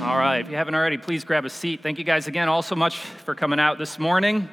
All right, if you haven't already, please grab a seat. Thank you guys again all so much for coming out this morning.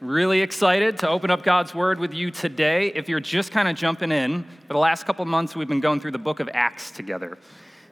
Really excited to open up God's Word with you today. If you're just kind of jumping in, for the last couple months, we've been going through the book of Acts together.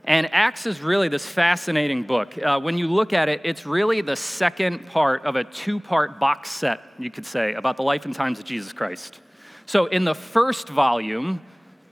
And Acts is really this fascinating book. Uh, when you look at it, it's really the second part of a two part box set, you could say, about the life and times of Jesus Christ. So, in the first volume,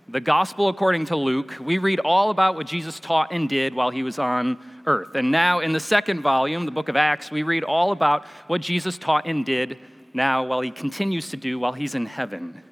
the Gospel according to Luke, we read all about what Jesus taught and did while he was on earth. And now, in the second volume, the book of Acts, we read all about what Jesus taught and did now while he continues to do while he's in heaven.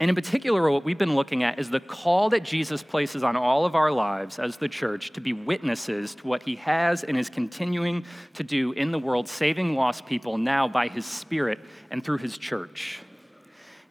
And in particular, what we've been looking at is the call that Jesus places on all of our lives as the church to be witnesses to what he has and is continuing to do in the world, saving lost people now by his Spirit and through his church.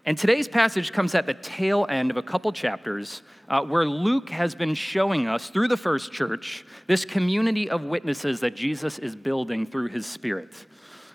And today's passage comes at the tail end of a couple chapters uh, where Luke has been showing us through the first church this community of witnesses that Jesus is building through his Spirit.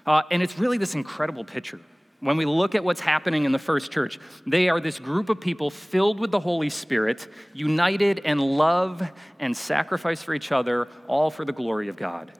Uh, and it's really this incredible picture. When we look at what's happening in the first church, they are this group of people filled with the Holy Spirit, united in love and sacrifice for each other, all for the glory of God.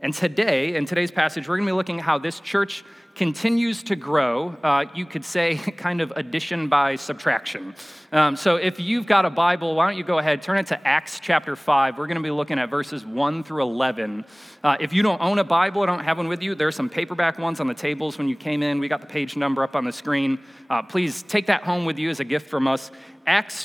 And today, in today's passage, we're going to be looking at how this church continues to grow. Uh, you could say kind of addition by subtraction. Um, so if you've got a Bible, why don't you go ahead, turn it to Acts chapter 5. We're going to be looking at verses 1 through 11. Uh, if you don't own a Bible or don't have one with you, there are some paperback ones on the tables when you came in. We got the page number up on the screen. Uh, please take that home with you as a gift from us. Acts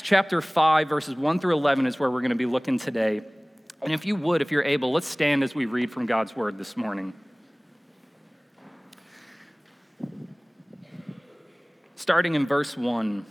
chapter 5, verses 1 through 11 is where we're going to be looking today. And if you would, if you're able, let's stand as we read from God's word this morning. Starting in verse 1,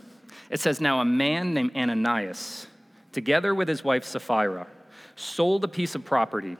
it says, Now a man named Ananias, together with his wife Sapphira, sold a piece of property.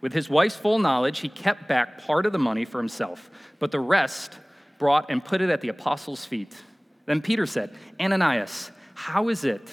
With his wife's full knowledge, he kept back part of the money for himself, but the rest brought and put it at the apostles' feet. Then Peter said, Ananias, how is it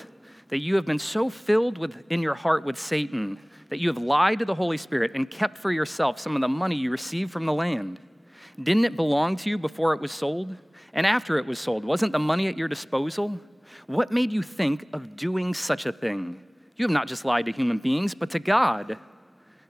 that you have been so filled with, in your heart with Satan that you have lied to the Holy Spirit and kept for yourself some of the money you received from the land. Didn't it belong to you before it was sold? And after it was sold, wasn't the money at your disposal? What made you think of doing such a thing? You have not just lied to human beings, but to God.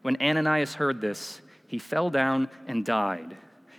When Ananias heard this, he fell down and died,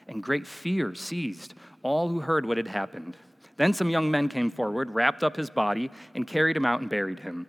and great fear seized all who heard what had happened. Then some young men came forward, wrapped up his body, and carried him out and buried him.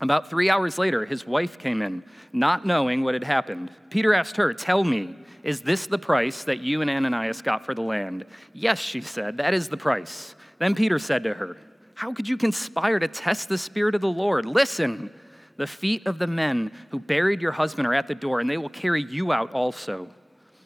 About three hours later, his wife came in, not knowing what had happened. Peter asked her, Tell me, is this the price that you and Ananias got for the land? Yes, she said, that is the price. Then Peter said to her, How could you conspire to test the Spirit of the Lord? Listen, the feet of the men who buried your husband are at the door, and they will carry you out also.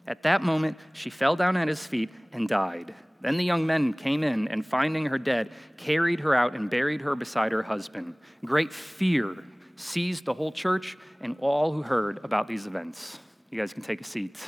At that moment, she fell down at his feet and died. Then the young men came in and, finding her dead, carried her out and buried her beside her husband. Great fear seized the whole church and all who heard about these events. You guys can take a seat.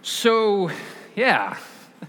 So, yeah.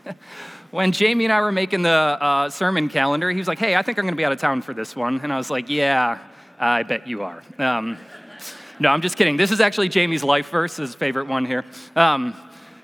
when Jamie and I were making the uh, sermon calendar, he was like, hey, I think I'm going to be out of town for this one. And I was like, yeah, I bet you are. Um, no, I'm just kidding. This is actually Jamie's life verse, his favorite one here. Um,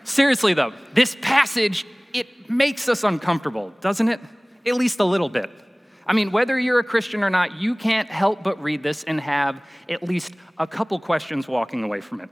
seriously, though, this passage it makes us uncomfortable, doesn't it? At least a little bit. I mean, whether you're a Christian or not, you can't help but read this and have at least a couple questions walking away from it.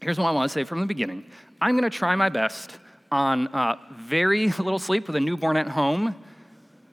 Here's what I want to say from the beginning I'm going to try my best on uh, very little sleep with a newborn at home.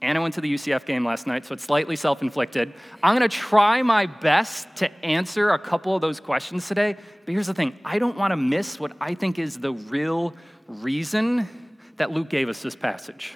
Anna went to the UCF game last night, so it's slightly self inflicted. I'm going to try my best to answer a couple of those questions today. But here's the thing I don't want to miss what I think is the real reason that Luke gave us this passage.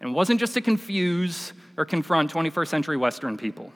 And it wasn't just to confuse or confront 21st century Western people.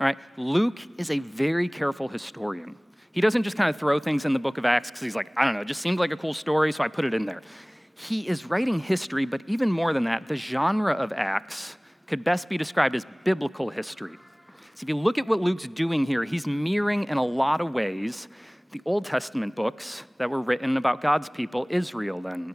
All right, Luke is a very careful historian. He doesn't just kind of throw things in the book of Acts because he's like, I don't know, it just seemed like a cool story, so I put it in there. He is writing history, but even more than that, the genre of Acts could best be described as biblical history. So if you look at what Luke's doing here, he's mirroring in a lot of ways the Old Testament books that were written about God's people, Israel, then.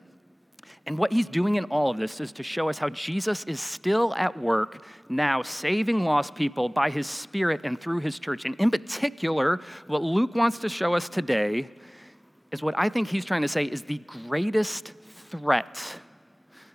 And what he's doing in all of this is to show us how Jesus is still at work now, saving lost people by his Spirit and through his church. And in particular, what Luke wants to show us today is what I think he's trying to say is the greatest threat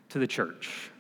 to the church.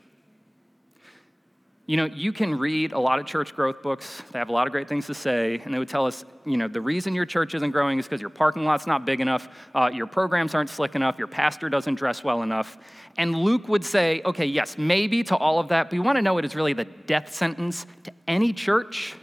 You know, you can read a lot of church growth books. They have a lot of great things to say, and they would tell us, you know, the reason your church isn't growing is because your parking lot's not big enough, uh, your programs aren't slick enough, your pastor doesn't dress well enough. And Luke would say, okay, yes, maybe to all of that, but you want to know what is really the death sentence to any church?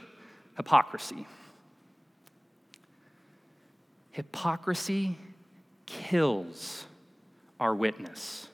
Hypocrisy. Hypocrisy kills our witness.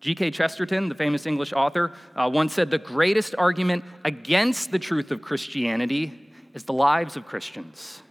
G.K. Chesterton, the famous English author, uh, once said the greatest argument against the truth of Christianity is the lives of Christians.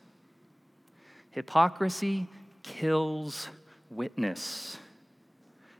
Hypocrisy kills witness.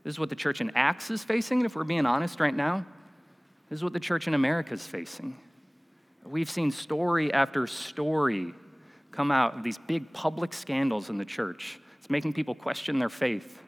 This is what the church in Acts is facing, and if we're being honest right now, this is what the church in America is facing. We've seen story after story come out of these big public scandals in the church. It's making people question their faith.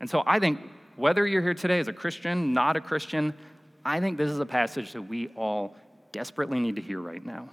And so I think whether you're here today as a Christian, not a Christian, I think this is a passage that we all desperately need to hear right now.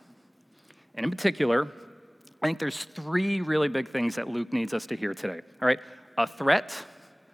And in particular, I think there's three really big things that Luke needs us to hear today. All right, a threat,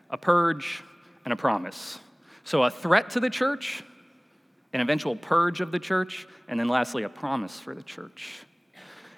a purge, and a promise. So, a threat to the church, an eventual purge of the church, and then lastly, a promise for the church.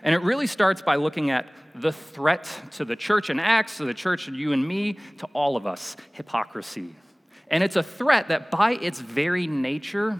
And it really starts by looking at the threat to the church in Acts, to the church and you and me, to all of us hypocrisy. And it's a threat that, by its very nature,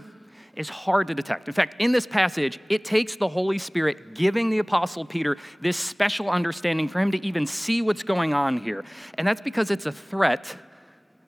is hard to detect. In fact, in this passage, it takes the Holy Spirit giving the Apostle Peter this special understanding for him to even see what's going on here. And that's because it's a threat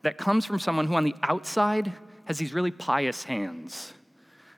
that comes from someone who, on the outside, has these really pious hands.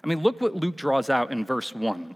I mean, look what Luke draws out in verse 1.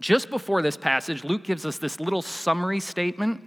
Just before this passage, Luke gives us this little summary statement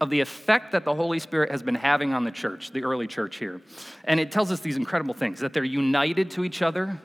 of the effect that the Holy Spirit has been having on the church, the early church here. And it tells us these incredible things that they're united to each other,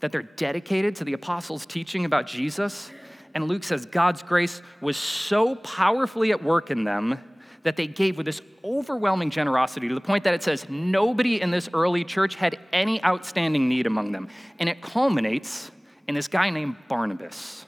that they're dedicated to the apostles' teaching about Jesus. And Luke says God's grace was so powerfully at work in them that they gave with this overwhelming generosity to the point that it says nobody in this early church had any outstanding need among them. And it culminates in this guy named Barnabas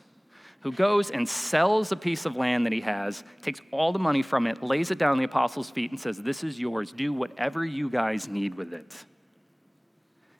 who goes and sells a piece of land that he has, takes all the money from it, lays it down the apostles' feet, and says, This is yours. Do whatever you guys need with it.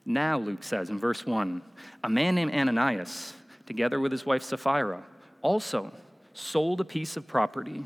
Now, Luke says in verse 1 a man named Ananias, together with his wife Sapphira, also sold a piece of property.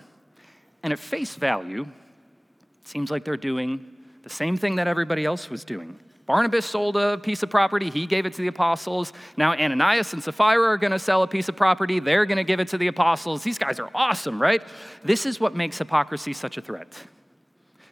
And at face value, it seems like they're doing the same thing that everybody else was doing. Barnabas sold a piece of property, he gave it to the apostles. Now Ananias and Sapphira are going to sell a piece of property, they're going to give it to the apostles. These guys are awesome, right? This is what makes hypocrisy such a threat.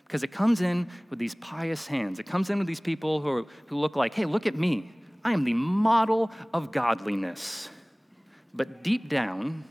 Because it comes in with these pious hands. It comes in with these people who, are, who look like, hey, look at me. I am the model of godliness. But deep down,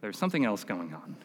there's something else going on.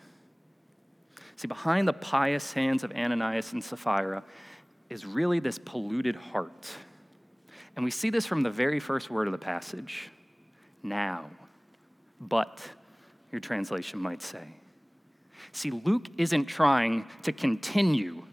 See, behind the pious hands of Ananias and Sapphira is really this polluted heart. And we see this from the very first word of the passage now, but, your translation might say. See, Luke isn't trying to continue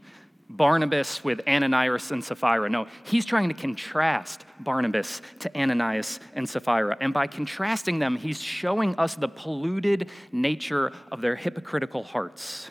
Barnabas with Ananias and Sapphira. No, he's trying to contrast Barnabas to Ananias and Sapphira. And by contrasting them, he's showing us the polluted nature of their hypocritical hearts.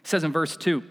It says in verse 2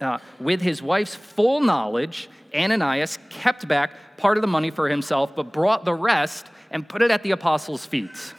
uh, with his wife's full knowledge, Ananias kept back part of the money for himself, but brought the rest and put it at the apostles' feet.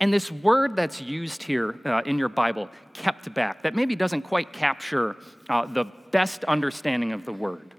And this word that's used here uh, in your Bible, kept back, that maybe doesn't quite capture uh, the best understanding of the word.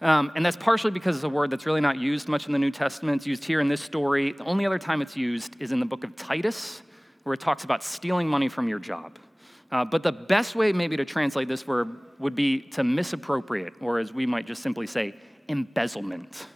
Um, and that's partially because it's a word that's really not used much in the New Testament. It's used here in this story. The only other time it's used is in the book of Titus, where it talks about stealing money from your job. Uh, but the best way, maybe, to translate this word would be to misappropriate, or as we might just simply say, embezzlement.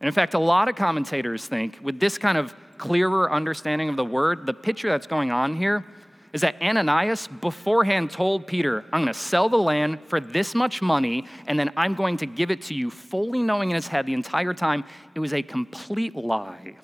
And in fact, a lot of commentators think, with this kind of clearer understanding of the word, the picture that's going on here is that Ananias beforehand told Peter, I'm going to sell the land for this much money, and then I'm going to give it to you, fully knowing in his head the entire time it was a complete lie.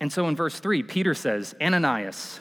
And so in verse 3, Peter says, Ananias,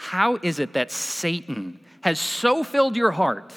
how is it that Satan has so filled your heart?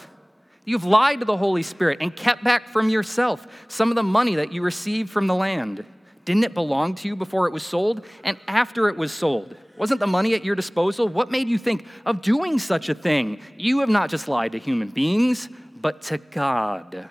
You've lied to the Holy Spirit and kept back from yourself some of the money that you received from the land. Didn't it belong to you before it was sold? And after it was sold? Wasn't the money at your disposal? What made you think of doing such a thing? You have not just lied to human beings, but to God.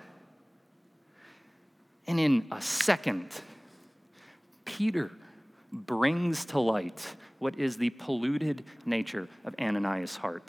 And in a second, Peter brings to light what is the polluted nature of Ananias' heart.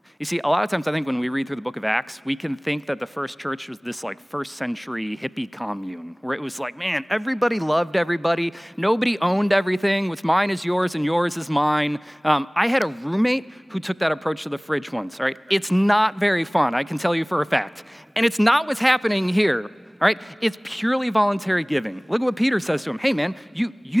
You see, a lot of times I think when we read through the book of Acts, we can think that the first church was this like first century hippie commune where it was like, man, everybody loved everybody. Nobody owned everything. What's mine is yours and yours is mine. Um, I had a roommate who took that approach to the fridge once, all right? It's not very fun, I can tell you for a fact. And it's not what's happening here all right? It's purely voluntary giving. Look at what Peter says to him. Hey, man, you, you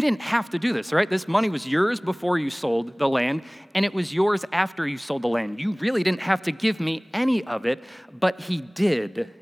didn't have to do this, all right? This money was yours before you sold the land, and it was yours after you sold the land. You really didn't have to give me any of it, but he did.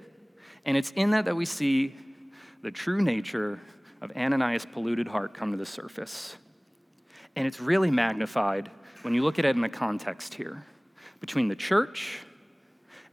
And it's in that that we see the true nature of Ananias' polluted heart come to the surface. And it's really magnified when you look at it in the context here between the church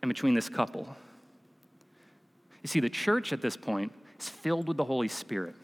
and between this couple. You see, the church at this point is filled with the Holy Spirit.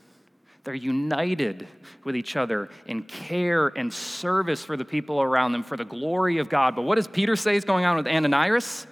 They're united with each other in care and service for the people around them for the glory of God. But what does Peter say is going on with Ananias?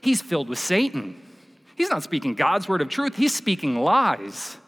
He's filled with Satan. He's not speaking God's word of truth, he's speaking lies.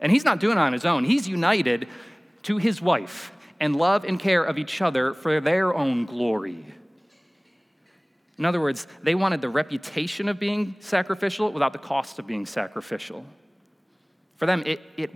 And he's not doing it on his own. He's united to his wife and love and care of each other for their own glory. In other words, they wanted the reputation of being sacrificial without the cost of being sacrificial. For them, it, it,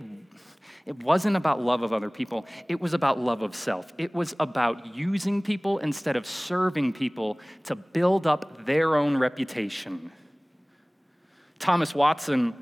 it wasn't about love of other people, it was about love of self. It was about using people instead of serving people to build up their own reputation. Thomas Watson,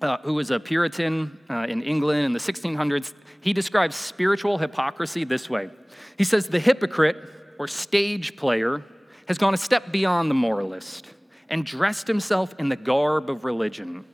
uh, who was a Puritan uh, in England in the 1600s, he describes spiritual hypocrisy this way. He says, The hypocrite or stage player has gone a step beyond the moralist and dressed himself in the garb of religion.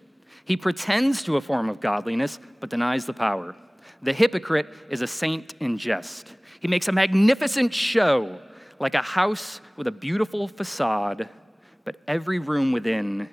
He pretends to a form of godliness, but denies the power. The hypocrite is a saint in jest. He makes a magnificent show, like a house with a beautiful facade, but every room within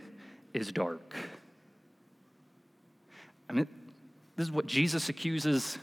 is dark. I mean, this is what Jesus accuses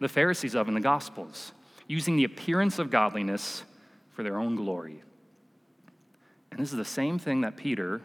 the Pharisees of in the Gospels using the appearance of godliness for their own glory. And this is the same thing that Peter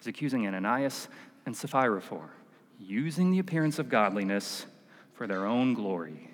is accusing Ananias and Sapphira for using the appearance of godliness for their own glory.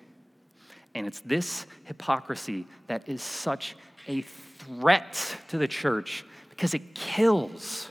And it's this hypocrisy that is such a threat to the church because it kills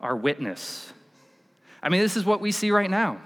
our witness. I mean, this is what we see right now.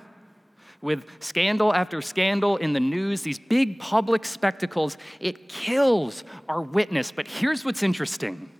With scandal after scandal in the news, these big public spectacles, it kills our witness. But here's what's interesting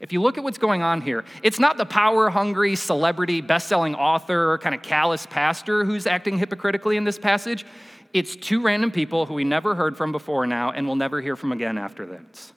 if you look at what's going on here, it's not the power hungry celebrity, best selling author, kind of callous pastor who's acting hypocritically in this passage. It's two random people who we never heard from before now and will never hear from again after this.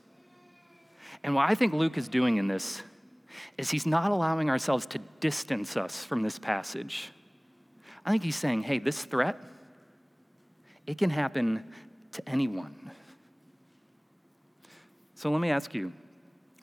And what I think Luke is doing in this is he's not allowing ourselves to distance us from this passage. I think he's saying, hey, this threat, it can happen to anyone. So let me ask you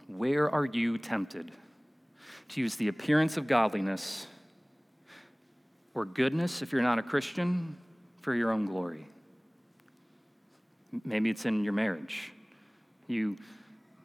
where are you tempted to use the appearance of godliness or goodness, if you're not a Christian, for your own glory? Maybe it's in your marriage. You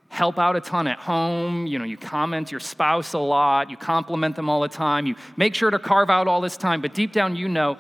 help out a ton at home, you know, you comment your spouse a lot, you compliment them all the time, you make sure to carve out all this time, but deep down you know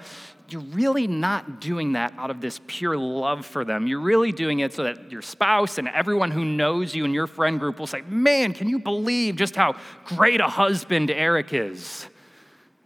you're really not doing that out of this pure love for them. You're really doing it so that your spouse and everyone who knows you and your friend group will say, Man, can you believe just how great a husband Eric is?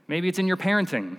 Maybe it's in your parenting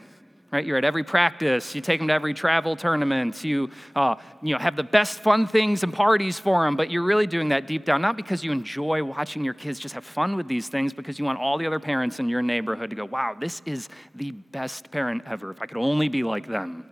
right? You're at every practice, you take them to every travel tournament, you, uh, you know, have the best fun things and parties for them, but you're really doing that deep down, not because you enjoy watching your kids just have fun with these things, because you want all the other parents in your neighborhood to go, wow, this is the best parent ever. If I could only be like them.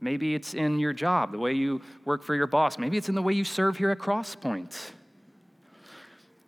Maybe it's in your job, the way you work for your boss. Maybe it's in the way you serve here at Crosspoint.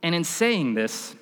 And in saying this,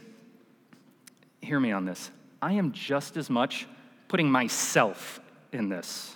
hear me on this. I am just as much putting myself in this.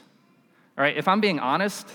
All right, if I'm being honest,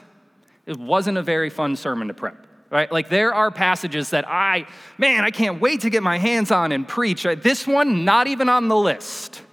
it wasn't a very fun sermon to prep. Right? Like there are passages that I, man, I can't wait to get my hands on and preach. Right? This one, not even on the list.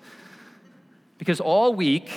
Because all week,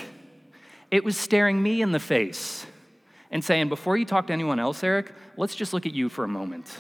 it was staring me in the face and saying, before you talk to anyone else, Eric, let's just look at you for a moment.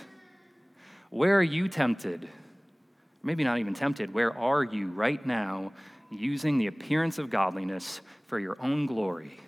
Where are you tempted maybe not even tempted, where are you right now using the appearance of godliness for your own glory.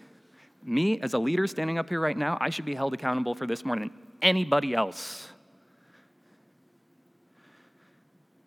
Me, as a leader standing up here right now, I should be held accountable for this more than anybody else.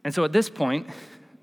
And so at this point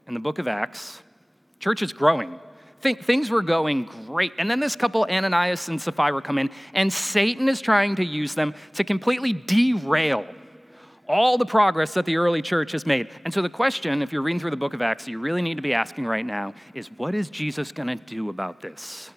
in the book of Acts, church is growing. things were going great. And then this couple, Ananias and Sapphira, come in, and Satan is trying to use them to completely derail all the progress that the early church has made. And so the question, if you're reading through the book of Acts, you really need to be asking right now is what is Jesus going to do about this?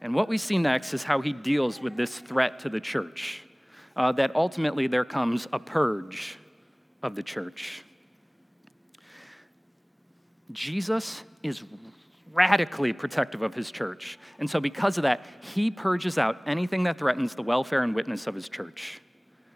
And what we see next is how he deals with this threat to the church. Uh, that ultimately there comes a purge of the church. Jesus is radically protective of his church. And so, because of that, he purges out anything that threatens the welfare and witness of his church.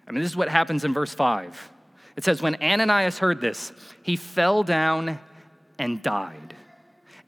I mean, this is what happens in verse 5. It says, When Ananias heard this, he fell down and died.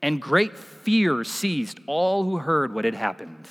And great fear seized all who heard what had happened.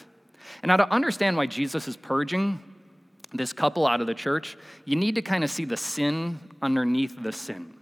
And now, to understand why Jesus is purging this couple out of the church, you need to kind of see the sin underneath the sin.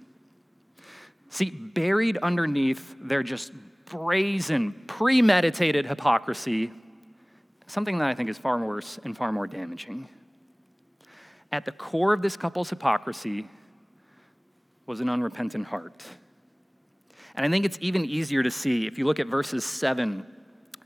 See, buried underneath their just brazen, premeditated hypocrisy, something that I think is far worse and far more damaging. At the core of this couple's hypocrisy was an unrepentant heart. And I think it's even easier to see if you look at verses 7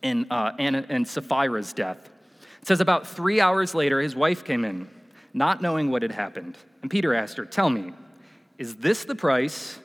in, uh, Anna, in Sapphira's death. It says, About three hours later, his wife came in, not knowing what had happened. And Peter asked her, Tell me, is this the price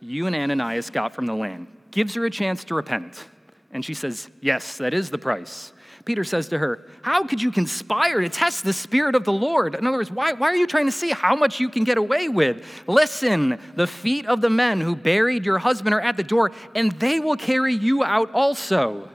you and Ananias got from the land? Gives her a chance to repent. And she says, Yes, that is the price. Peter says to her, How could you conspire to test the Spirit of the Lord? In other words, why, why are you trying to see how much you can get away with? Listen, the feet of the men who buried your husband are at the door, and they will carry you out also.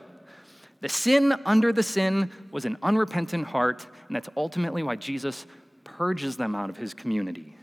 The sin under the sin was an unrepentant heart, and that's ultimately why Jesus purges them out of his community.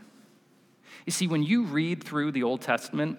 You see, when you read through the Old Testament,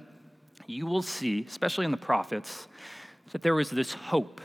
you will see, especially in the prophets, that there was this hope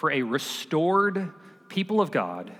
for a restored people of God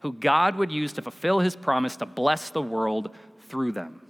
who God would use to fulfill his promise to bless the world through them.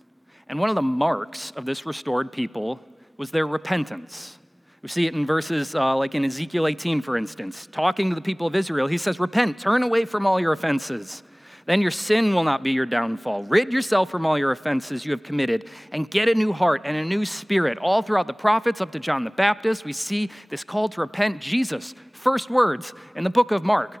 And one of the marks of this restored people was their repentance. We see it in verses uh, like in Ezekiel 18, for instance. Talking to the people of Israel, he says, Repent, turn away from all your offenses. Then your sin will not be your downfall. Rid yourself from all your offenses you have committed and get a new heart and a new spirit. All throughout the prophets, up to John the Baptist, we see this call to repent. Jesus first words in the book of Mark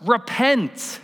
repent.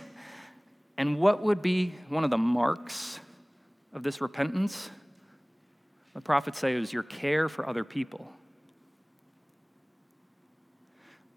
And what would be one of the marks of this repentance? The prophets say it was your care for other people.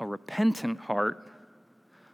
A repentant heart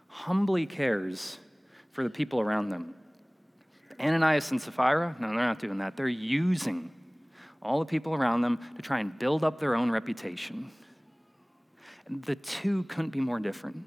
humbly cares for the people around them. Ananias and Sapphira, no, they're not doing that. They're using all the people around them to try and build up their own reputation. The two couldn't be more different.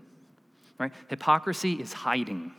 Right? Hypocrisy is hiding.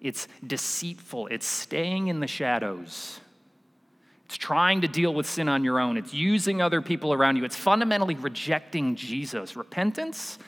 It's deceitful. It's staying in the shadows. It's trying to deal with sin on your own. It's using other people around you. It's fundamentally rejecting Jesus. Repentance,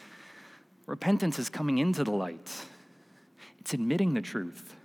repentance is coming into the light. It's admitting the truth.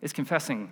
It's confessing,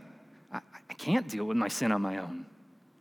I, I can't deal with my sin on my own.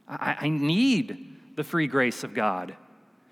I, I need the free grace of God.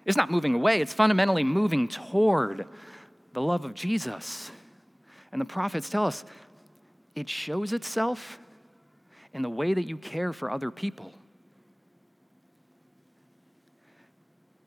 It's not moving away, it's fundamentally moving toward the love of Jesus. And the prophets tell us it shows itself in the way that you care for other people.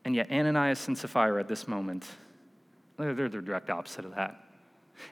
And yet, Ananias and Sapphira at this moment, they're, they're the direct opposite of that.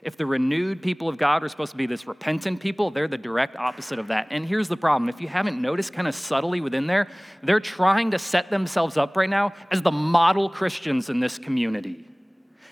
If the renewed people of God are supposed to be this repentant people, they're the direct opposite of that. And here's the problem if you haven't noticed, kind of subtly within there, they're trying to set themselves up right now as the model Christians in this community.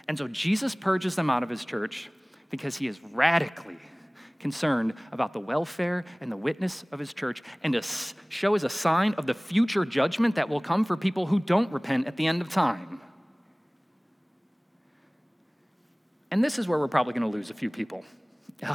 And so Jesus purges them out of his church because he is radically concerned about the welfare and the witness of his church and to show as a sign of the future judgment that will come for people who don't repent at the end of time. And this is where we're probably going to lose a few people.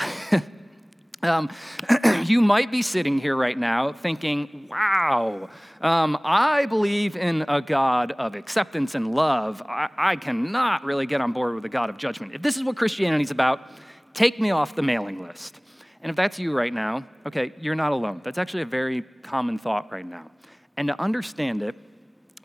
um, you might be sitting here right now thinking, wow, um, I believe in a God of acceptance and love. I, I cannot really get on board with a God of judgment. If this is what Christianity is about, take me off the mailing list. And if that's you right now, okay, you're not alone. That's actually a very common thought right now. And to understand it,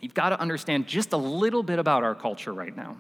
you've got to understand just a little bit about our culture right now.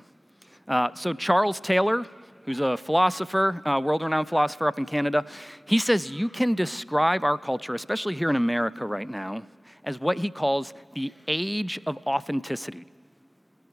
Uh, so, Charles Taylor, who's a philosopher, uh, world renowned philosopher up in Canada, he says you can describe our culture, especially here in America right now, as what he calls the age of authenticity.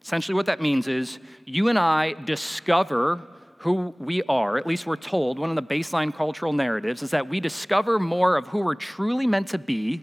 Essentially, what that means is you and I discover who we are, at least we're told, one of the baseline cultural narratives is that we discover more of who we're truly meant to be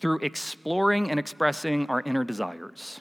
through exploring and expressing our inner desires.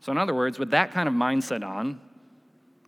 So, in other words, with that kind of mindset on,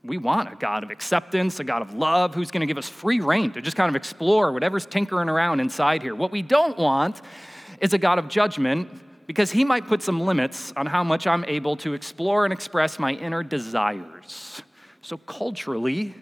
we want a God of acceptance, a God of love, who's going to give us free reign to just kind of explore whatever's tinkering around inside here. What we don't want is a God of judgment because he might put some limits on how much I'm able to explore and express my inner desires. So, culturally,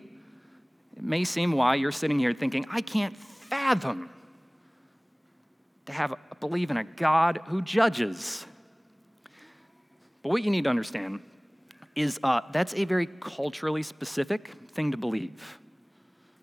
it may seem why you're sitting here thinking, I can't fathom to have believe in a God who judges. But what you need to understand is uh, that's a very culturally specific thing to believe.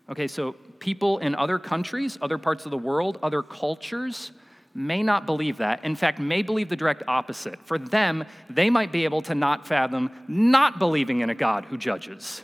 Okay, so people in other countries, other parts of the world, other cultures may not believe that. In fact, may believe the direct opposite. For them, they might be able to not fathom not believing in a God who judges.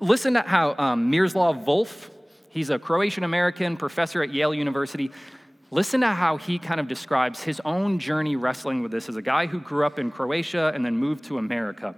Listen to how um, Miroslav Volf, he's a Croatian American professor at Yale University. Listen to how he kind of describes his own journey wrestling with this as a guy who grew up in Croatia and then moved to America.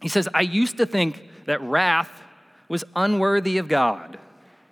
He says, I used to think that wrath was unworthy of God.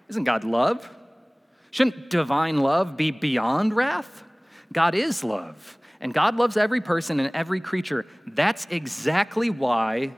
Isn't God love? Shouldn't divine love be beyond wrath? God is love, and God loves every person and every creature. That's exactly why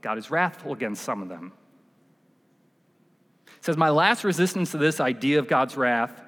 God is wrathful against some of them. It says, My last resistance to this idea of God's wrath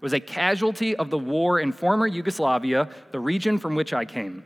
was a casualty of the war in former Yugoslavia, the region from which I came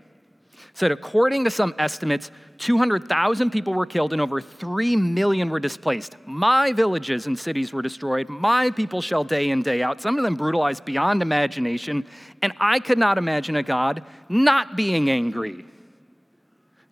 said according to some estimates 200,000 people were killed and over 3 million were displaced. My villages and cities were destroyed. My people shell day in, day out, some of them brutalized beyond imagination. And I could not imagine a God not being angry.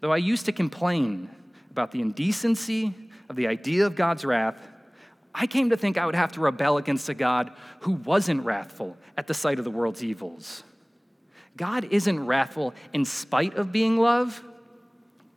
Though I used to complain about the indecency of the idea of God's wrath, I came to think I would have to rebel against a God who wasn't wrathful at the sight of the world's evils. God isn't wrathful in spite of being love,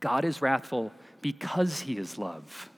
God is wrathful because he is love.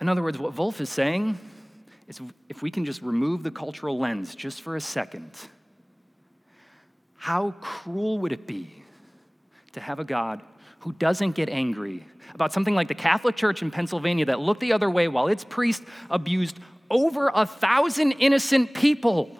In other words, what Volf is saying is if we can just remove the cultural lens just for a second, how cruel would it be to have a God who doesn't get angry about something like the Catholic Church in Pennsylvania that looked the other way while its priest abused over a thousand innocent people?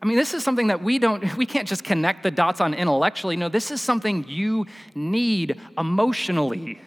I mean, this is something that we don't, we can't just connect the dots on intellectually. No, this is something you need emotionally.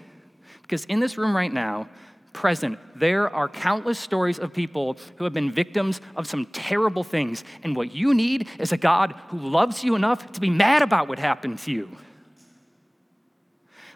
Because in this room right now, present, there are countless stories of people who have been victims of some terrible things. And what you need is a God who loves you enough to be mad about what happened to you.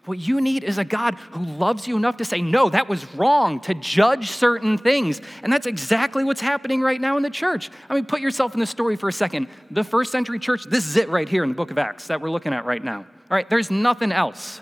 What you need is a God who loves you enough to say, no, that was wrong, to judge certain things. And that's exactly what's happening right now in the church. I mean, put yourself in the story for a second. The first century church, this is it right here in the book of Acts that we're looking at right now. All right, there's nothing else.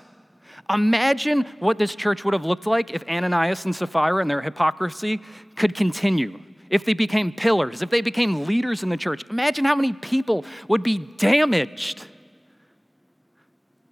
Imagine what this church would have looked like if Ananias and Sapphira and their hypocrisy could continue. If they became pillars, if they became leaders in the church, imagine how many people would be damaged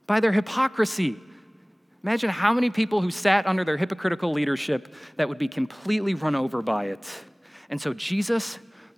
by their hypocrisy Imagine how many people who sat under their hypocritical leadership that would be completely run over by it. And so Jesus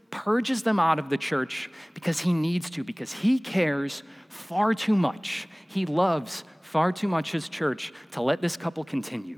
purges them out of the church because he needs to, because he cares far too much. He loves far too much his church to let this couple continue.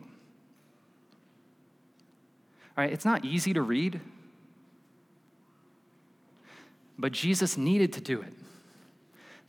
All right, it's not easy to read, but Jesus needed to do it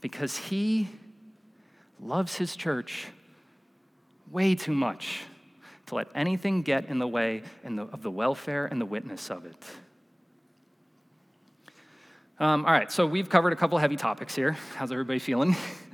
because he loves his church way too much to let anything get in the way in the, of the welfare and the witness of it. Um, all right, so we've covered a couple heavy topics here. How's everybody feeling?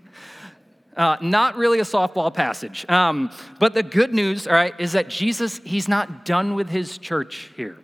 Uh, not really a softball passage. Um, but the good news, all right, is that Jesus, he's not done with his church here.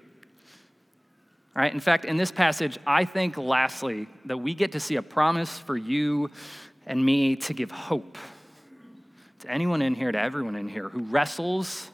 All right, in fact, in this passage, I think, lastly, that we get to see a promise for you and me to give hope to anyone in here, to everyone in here who wrestles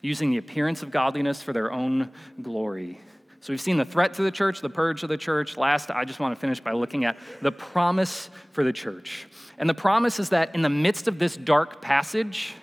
using the appearance of godliness for their own glory. So we've seen the threat to the church, the purge of the church. Last, I just want to finish by looking at the promise for the church. And the promise is that in the midst of this dark passage,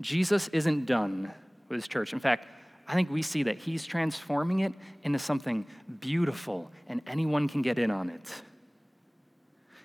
Jesus isn't done with his church. In fact, I think we see that he's transforming it into something beautiful, and anyone can get in on it.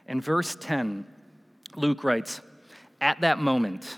In verse 10, Luke writes, At that moment,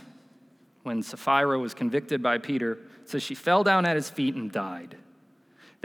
when Sapphira was convicted by Peter, says she fell down at his feet and died.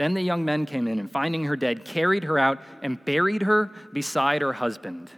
Then the young men came in and finding her dead, carried her out and buried her beside her husband.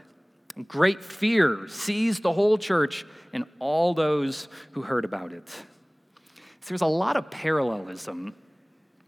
Great fear seized the whole church and all those who heard about it. So there's a lot of parallelism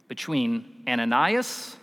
between Ananias'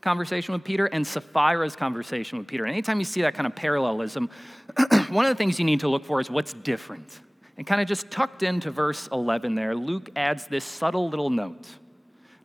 conversation with Peter and Sapphira's conversation with Peter. And anytime you see that kind of parallelism, one of the things you need to look for is what's different. And kind of just tucked into verse 11 there, Luke adds this subtle little note.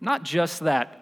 Not just that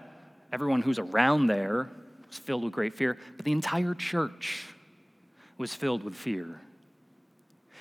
everyone who's around there was filled with great fear, but the entire church was filled with fear.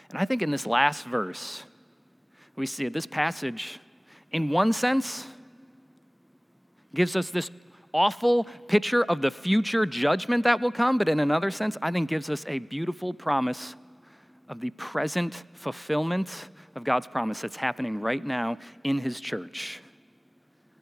And I think in this last verse, we see. This passage, in one sense, gives us this awful picture of the future judgment that will come, but in another sense, I think gives us a beautiful promise of the present fulfillment of God's promise that's happening right now in His church.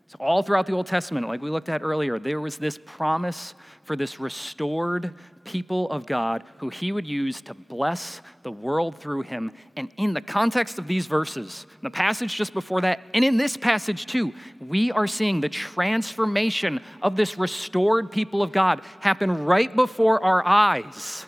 So, all throughout the Old Testament, like we looked at earlier, there was this promise for this restored people of God who he would use to bless the world through him. And in the context of these verses, the passage just before that, and in this passage too, we are seeing the transformation of this restored people of God happen right before our eyes.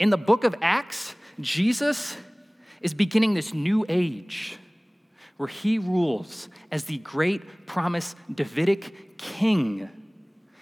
In the book of Acts, Jesus is beginning this new age where he rules as the great promised Davidic king,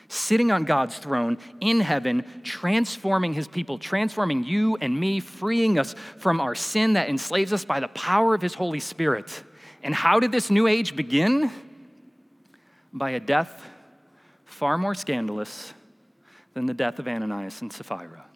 sitting on God's throne in heaven, transforming his people, transforming you and me, freeing us from our sin that enslaves us by the power of his Holy Spirit. And how did this new age begin? By a death far more scandalous than the death of Ananias and Sapphira.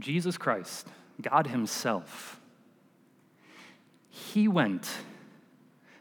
Jesus Christ, God Himself, He went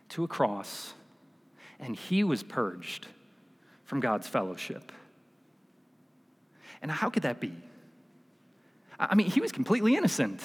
to a cross and He was purged from God's fellowship. And how could that be? I mean, He was completely innocent.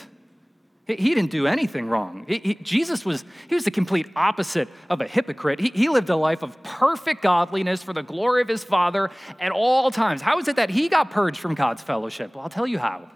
He didn't do anything wrong. He, he, Jesus was, he was the complete opposite of a hypocrite. He, he lived a life of perfect godliness for the glory of his Father at all times. How is it that he got purged from God's fellowship? Well, I'll tell you how.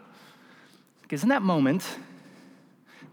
Because in that moment,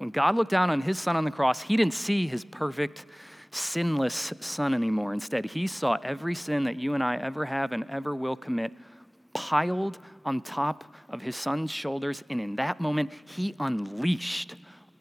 when God looked down on his son on the cross, he didn't see his perfect, sinless son anymore. Instead, he saw every sin that you and I ever have and ever will commit piled on top of his son's shoulders. And in that moment, he unleashed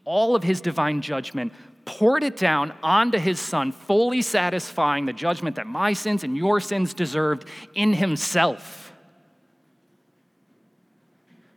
all of his divine judgment, poured it down onto his son, fully satisfying the judgment that my sins and your sins deserved in himself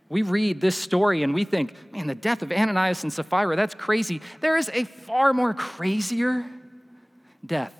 we read this story and we think, man, the death of Ananias and Sapphira, that's crazy. There is a far more crazier death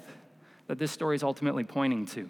that this story is ultimately pointing to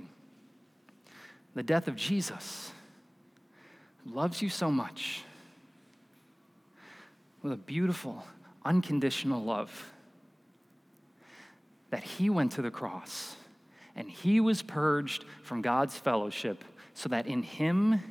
the death of Jesus, who loves you so much with a beautiful, unconditional love that he went to the cross and he was purged from God's fellowship so that in him,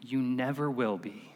you never will be.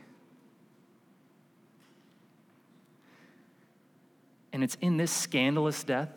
And it's in this scandalous death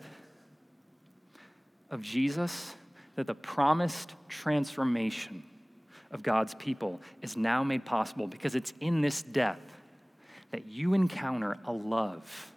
of Jesus that the promised transformation of God's people is now made possible because it's in this death that you encounter a love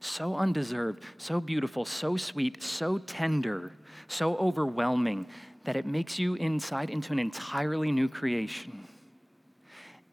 so undeserved, so beautiful, so sweet, so tender, so overwhelming that it makes you inside into an entirely new creation.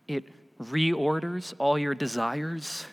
It reorders all your desires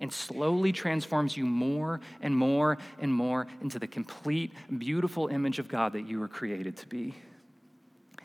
and slowly transforms you more and more and more into the complete, beautiful image of God that you were created to be.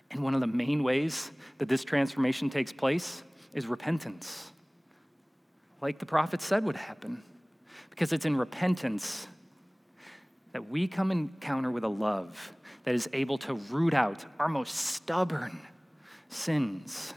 And one of the main ways that this transformation takes place is repentance, like the prophet said would happen. Because it's in repentance that we come encounter with a love that is able to root out our most stubborn sins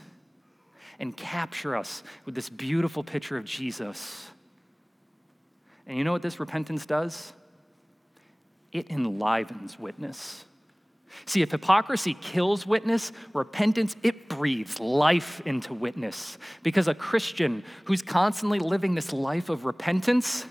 and capture us with this beautiful picture of Jesus. And you know what this repentance does? it enlivens witness. See, if hypocrisy kills witness, repentance, it breathes life into witness. Because a Christian who's constantly living this life of repentance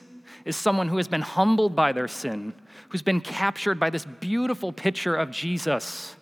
is someone who has been humbled by their sin, who's been captured by this beautiful picture of Jesus,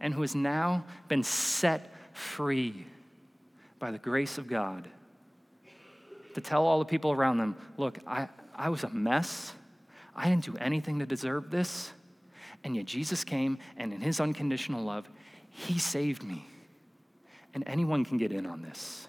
and who has now been set free by the grace of God to tell all the people around them look, I, I was a mess. I didn't do anything to deserve this. And yet Jesus came, and in his unconditional love, he saved me. And anyone can get in on this.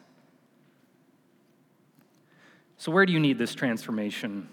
So, where do you need this transformation?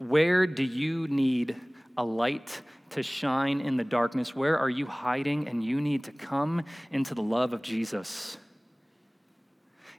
Where do you need a light to shine in the darkness? Where are you hiding and you need to come into the love of Jesus?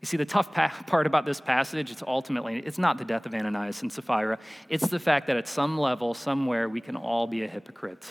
You see, the tough pa- part about this passage, it's ultimately, it's not the death of Ananias and Sapphira. It's the fact that at some level, somewhere, we can all be a hypocrite.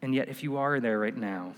And yet, if you are there right now,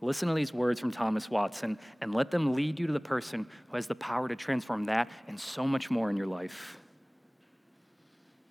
listen to these words from Thomas Watson and let them lead you to the person who has the power to transform that and so much more in your life.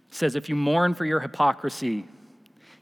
He says, If you mourn for your hypocrisy,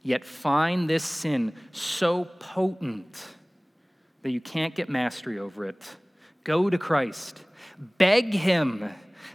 yet find this sin so potent that you can't get mastery over it. Go to Christ. Beg Him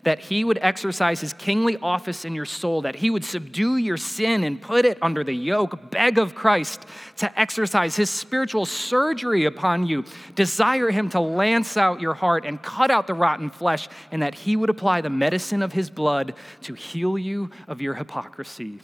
that He would exercise His kingly office in your soul, that He would subdue your sin and put it under the yoke. Beg of Christ to exercise His spiritual surgery upon you. Desire Him to lance out your heart and cut out the rotten flesh, and that He would apply the medicine of His blood to heal you of your hypocrisy.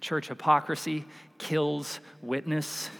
Church hypocrisy kills witness.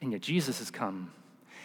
And yet Jesus has come.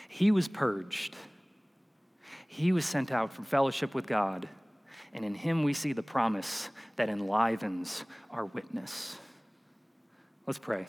He was purged. He was sent out from fellowship with God. And in him we see the promise that enlivens our witness. Let's pray.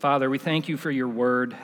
Father, we thank you for your word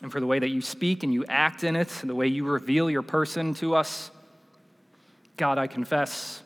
and for the way that you speak and you act in it, the way you reveal your person to us. God, I confess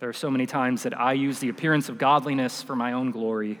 there are so many times that I use the appearance of godliness for my own glory.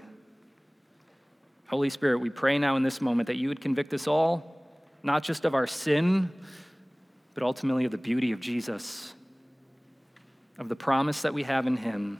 Holy Spirit, we pray now in this moment that you would convict us all, not just of our sin, but ultimately of the beauty of Jesus, of the promise that we have in him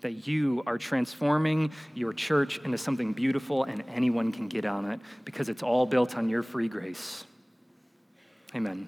that you are transforming your church into something beautiful and anyone can get on it because it's all built on your free grace. Amen.